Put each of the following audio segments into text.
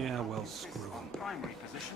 Yeah, well, screw is 'em. primary position.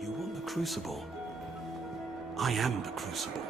You want the Crucible? I am the Crucible.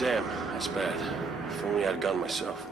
Damn, that's bad. If only I had a gun myself.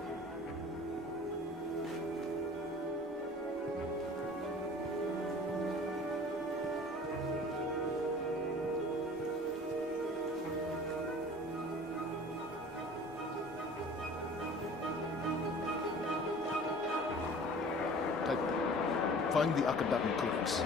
Type Find the Akhenaten Codex.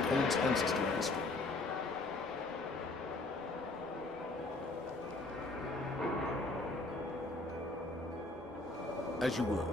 It holds answers to your history. As you will.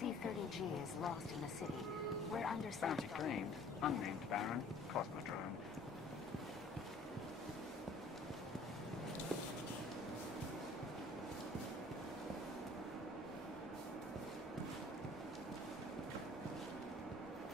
C-30G is lost in the city. We're under Bounty siege. claimed. Unnamed Baron. Cosmodrome.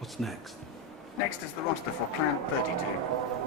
What's next? Next is the roster for Plan 32.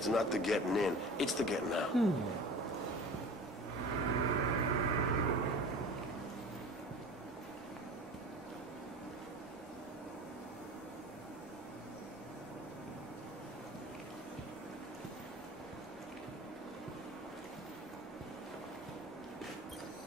It's not the getting in, it's the getting out. Hmm.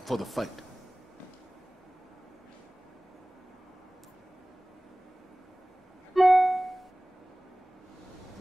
For the fight.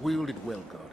Wield it well, Guardian.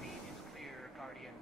Lead is clear, Guardian.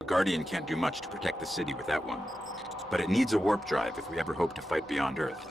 A Guardian can't do much to protect the city with that one. But it needs a warp drive if we ever hope to fight beyond Earth.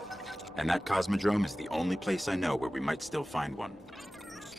And that Cosmodrome is the only place I know where we might still find one.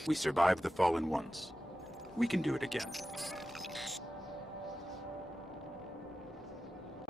We survived the Fallen once. We can do it again.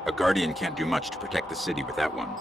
A Guardian can't do much to protect the city with that one.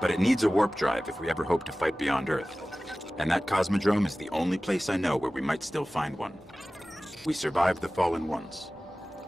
But it needs a warp drive if we ever hope to fight beyond Earth. And that Cosmodrome is the only place I know where we might still find one. We survived the Fallen once.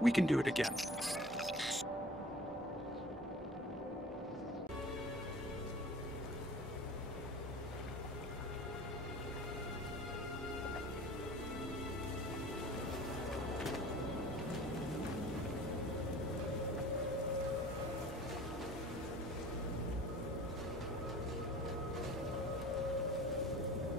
We can do it again.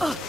Ugh.